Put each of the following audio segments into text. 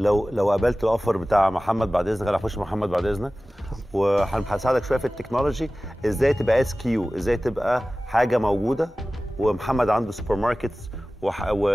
لو لو قابلت ال offer بتاع محمد بعد إذنك أنا هخش محمد بعد إذنك. وهساعدك شوية في ال technology إزاي تبقى SKU إزاي تبقى حاجة موجودة ومحمد عنده supermarkets وح... و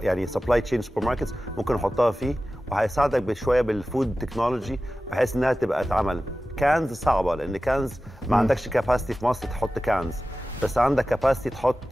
يعني supply chain supermarkets ممكن نحطها فيه. وهيساعدك بشويه بال food technology بحيث إنها تبقى اتعمل cans صعبة لأن cans ما عندكش capacity في مصر تحط cans بس عندك capacity تحط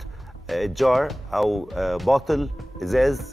jar أو bottle إزاز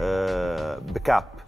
آه، ب cup آه،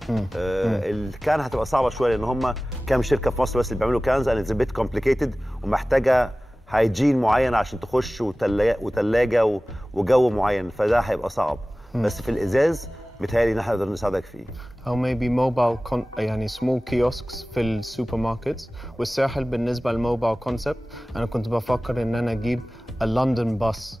ال can هتبقى صعبة شوية لأن هم كام شركة في مصر بس اللي بيعملوا cans and bit complicated ومحتاجة hygiene معين عشان تخش وتلا- وتلاجة و- وجو معين فده هيبقى صعب. بس في الإزاز متهيألي إن إحنا نقدر نساعدك فيه. أو maybe mobile con يعني small kiosks في السوبر ماركتس والساحل بالنسبة للموبايل concept أنا كنت بفكر إن أنا أجيب اللندن باص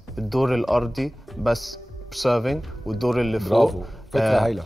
الدور الأرضي بس سيرفينج والدور اللي فوق برافو. فكرة هايلة.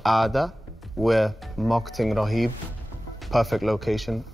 We're Marketing Rahib, perfect location,